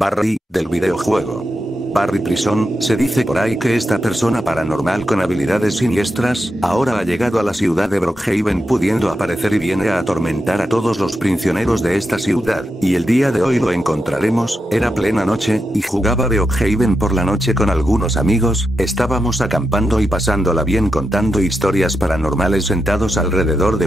Barry, del videojuego. Barry Prison, se dice por ahí que esta persona paranormal con habilidades siniestras, ahora ha llegado a la ciudad de Brookhaven pudiendo aparecer y viene a atormentar a todos los prisioneros de esta ciudad, y el día de hoy lo encontraremos, era plena noche, y jugaba Brookhaven por la noche con algunos amigos, estábamos acampando y pasándola bien contando historias paranormales sentados alrededor de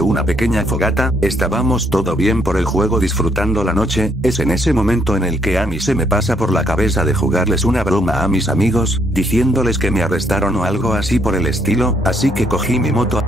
una pequeña fogata, estábamos todo bien por el juego disfrutando la noche, es en ese momento en el que a mí se me pasa por la cabeza de jugarles una a mis amigos, diciéndoles que me arrestaron o algo así por el estilo, así que cogí mi moto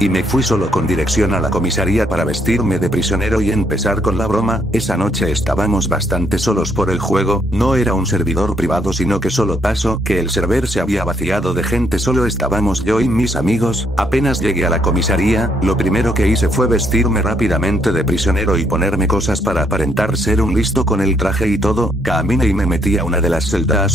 y me fui solo con dirección a la comisaría para vestirme de prisionero y empezar con la broma, esa noche estábamos bastante solos por el juego, no era un servidor privado sino que solo pasó que el server se había vaciado de gente. Solo estábamos yo y mis amigos, apenas llegué a la comisaría, lo primero que hice fue vestirme rápidamente de prisionero y ponerme cosas para aparentar ser un listo con el traje y todo, caminé y me metí a una de las celdas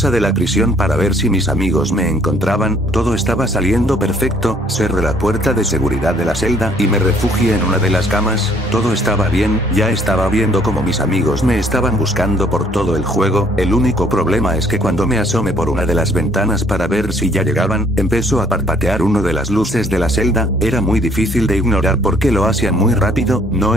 de la prisión para ver si mis amigos me encontraban, todo estaba saliendo perfecto, cerré la puerta de seguridad de la celda y me refugié en una de las camas, todo estaba bien, ya estaba viendo como mis amigos me estaban buscando por todo el juego, el único problema es que cuando me asomé por una de las ventanas para ver si ya llegaban, empezó a parpatear uno de las luces de la celda, era muy difícil de ignorar porque lo hacían muy rápido, no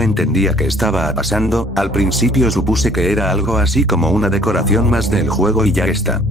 entendía qué estaba pasando, al principio supuse que era algo así como una decoración más del juego y ya está.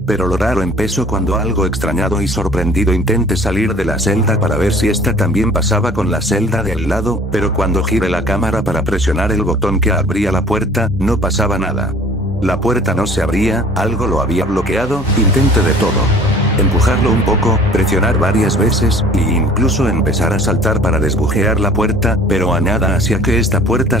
Pero lo raro empezó cuando algo extrañado y sorprendido intenté salir de la celda para ver si esta también pasaba con la celda del lado, pero cuando giré la cámara para presionar el botón que abría la puerta, no pasaba nada. La puerta no se abría, algo lo había bloqueado, intenté de todo empujarlo un poco, presionar varias veces, e incluso empezar a saltar para desbujear la puerta, pero a nada hacía que esta puerta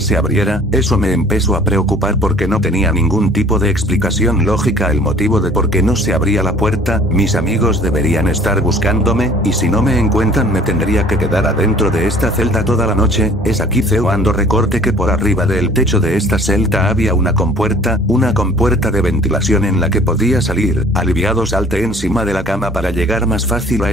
se abriera, eso me empezó a preocupar porque no tenía ningún tipo de explicación lógica el motivo de por qué no se abría la puerta, mis amigos deberían estar buscándome, y si no me encuentran me tendría que quedar adentro de esta celda toda la noche, es aquí ceoando recorte que por arriba del techo de esta celda había una compuerta, una compuerta de ventilación en la que podía salir, aliviado salte encima de la cama para llegar más fácil a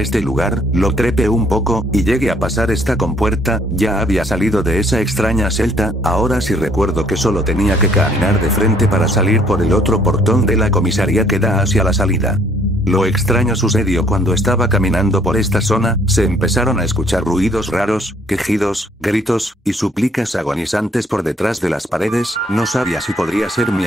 este lugar, lo trepé un poco, y llegué a pasar esta compuerta, ya había salido de esa extraña celda, ahora sí recuerdo que solo tenía que caminar de frente para salir por el otro portón de la comisaría que da hacia la salida. Lo extraño sucedió cuando estaba caminando por esta zona, se empezaron a escuchar ruidos raros, quejidos, gritos, y súplicas agonizantes por detrás de las paredes, no sabía si podría ser mi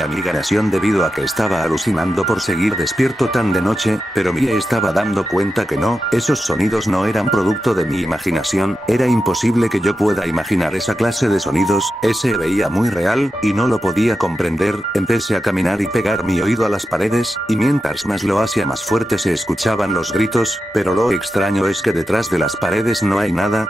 amiga Nación debido a que estaba alucinando por seguir despierto tan de noche, pero me estaba dando cuenta que no, esos sonidos no eran producto de mi imaginación, era imposible que yo pueda imaginar esa clase de sonidos, ese veía muy real, y no lo podía comprender, empecé a caminar y pegar mi oído a las paredes, y mientras más lo hacía más fuerte se escuchaban los gritos, pero lo extraño es que detrás de las paredes no hay nada,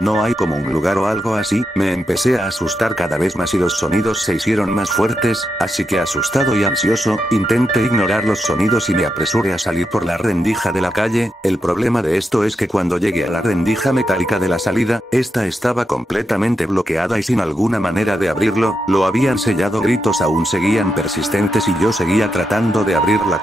no hay como un lugar o algo así, me empecé a asustar cada vez más y los sonidos se hicieron más fuertes, así que asustado y ansioso, intenté ignorar los sonidos y me apresuré a salir por la rendija de la calle, el problema de esto es que cuando llegué a la rendija metálica de la salida, esta estaba completamente bloqueada y sin alguna manera de abrirlo, lo habían sellado gritos aún seguían persistentes y yo seguía tratando de abrir la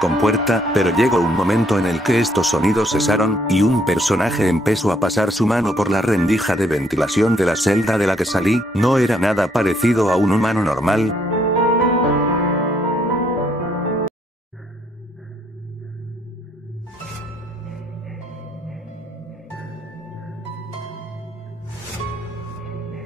compuerta, pero llegó un momento en el que estos sonidos cesaron, y un personaje empezó a pasar su mano por la rendija de ventilación de la celda de la que salí, no era nada parecido a un humano normal,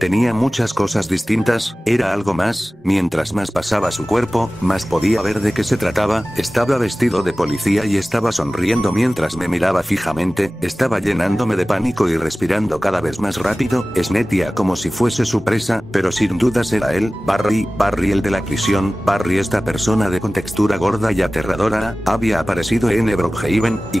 Tenía muchas cosas distintas, era algo más, mientras más pasaba su cuerpo, más podía ver de qué se trataba, estaba vestido de policía y estaba sonriendo mientras me miraba fijamente, estaba llenándome de pánico y respirando cada vez más rápido, esnetia como si fuese su presa, pero sin dudas era él, Barry, Barry el de la prisión, Barry esta persona de contextura gorda y aterradora, había aparecido en Brookhaven, y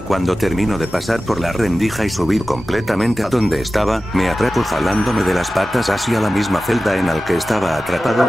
cuando terminó de pasar por la rendija y subir completamente a donde estaba, me atrapó jalándome de las patas hacia la misma celda en la que estaba atrapado.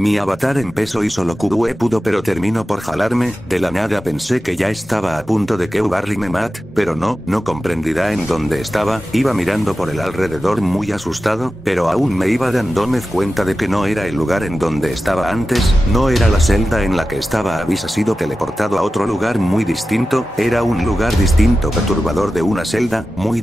Mi avatar empezó y solo QE pudo pero terminó por jalarme, de la nada pensé que ya estaba a punto de que Barry me mate, pero no, no comprendirá en dónde estaba, iba mirando por el alrededor muy asustado, pero aún me iba dándome cuenta de que no era el lugar en donde estaba antes, no era la celda en la que estaba había sido teleportado a otro lugar muy distinto, era un lugar distinto perturbador de una celda, muy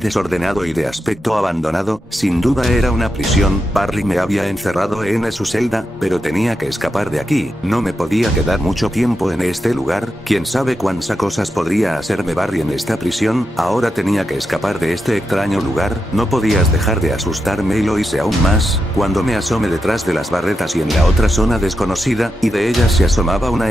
desordenado y de aspecto abandonado, sin duda era una prisión, Barry me había encerrado en su celda, pero tenía que escapar de aquí, no me podía quedar mucho tiempo en este lugar, quién sabe cuántas cosas podría hacerme Barry en esta prisión, ahora tenía que escapar de este extraño lugar, no podías dejar de asustarme y lo hice aún más, cuando me asome detrás de las barretas y en la otra zona desconocida, y de ellas se asomaba una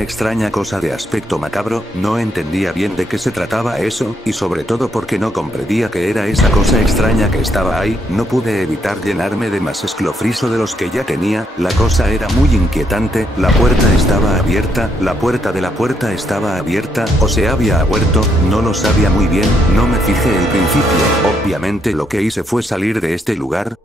extraña cosa de aspecto macabro, no entendía bien de qué se trataba eso, y sobre todo porque no comprendía que era esa cosa extraña que estaba ahí, no pude evitar llenarme de más esclofriso de los que ya tenía, la cosa era muy inquietante, la puerta estaba abierta, la puerta de la puerta estaba abierta, o se había abierto, no lo sabía muy bien, no me fijé el principio, obviamente lo que hice fue salir de este lugar,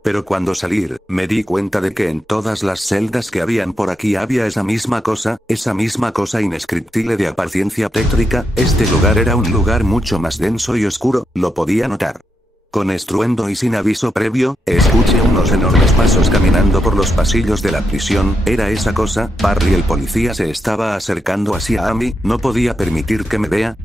pero cuando salir, me di cuenta de que en todas las celdas que habían por aquí había esa misma cosa, esa misma cosa inescriptible de apariencia tétrica, este lugar era un lugar mucho más denso y oscuro, lo podía notar. Con estruendo y sin aviso previo, escuché unos enormes pasos caminando por los pasillos de la prisión, era esa cosa, Barry el policía se estaba acercando hacia a mí, no podía permitir que me vea,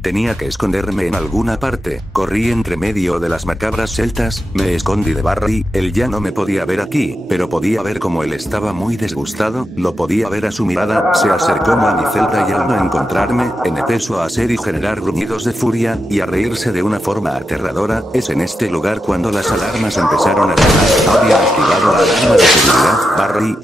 tenía que esconderme en alguna parte, corrí entre medio de las macabras celtas, me escondí de Barry, él ya no me podía ver aquí, pero podía ver como él estaba muy disgustado, lo podía ver a su mirada, se acercó a mi celda y al no encontrarme, empezó a hacer y generar gruñidos de furia, y a reírse de una forma aterradora, es en este lugar lugar cuando las alarmas empezaron a sonar. Había activado la alarma de seguridad. Barry,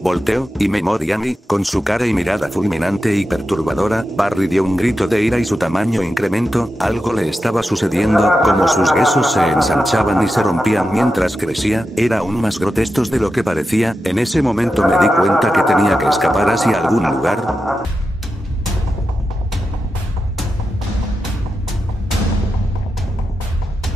volteó, y me morí a mí, con su cara y mirada fulminante y perturbadora, Barry dio un grito de ira y su tamaño incrementó, algo le estaba sucediendo, como sus huesos se ensanchaban y se rompían mientras crecía, era aún más grotescos de lo que parecía, en ese momento me di cuenta que tenía que escapar hacia algún lugar,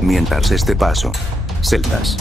Mientras este paso. Celdas.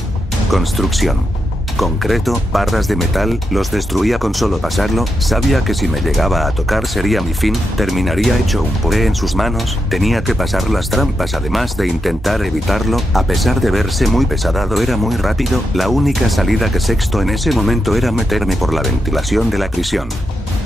Construcción. Concreto, barras de metal, los destruía con solo pasarlo, sabía que si me llegaba a tocar sería mi fin, terminaría hecho un puré en sus manos, tenía que pasar las trampas además de intentar evitarlo, a pesar de verse muy pesadado era muy rápido, la única salida que sexto en ese momento era meterme por la ventilación de la prisión.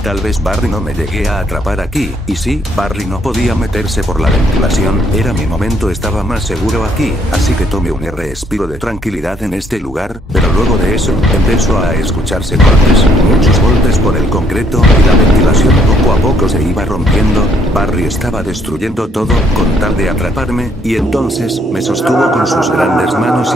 Tal vez Barry no me llegué a atrapar aquí, y sí, Barry no podía meterse por la ventilación, era mi momento estaba más seguro aquí, así que tomé un respiro de tranquilidad en este lugar, pero luego de eso, empezó a escucharse golpes, muchos golpes por el concreto, y la ventilación poco a poco se iba rompiendo, Barry estaba destruyendo todo, con tal de atraparme, y entonces, me sostuvo con sus grandes manos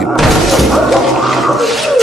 y...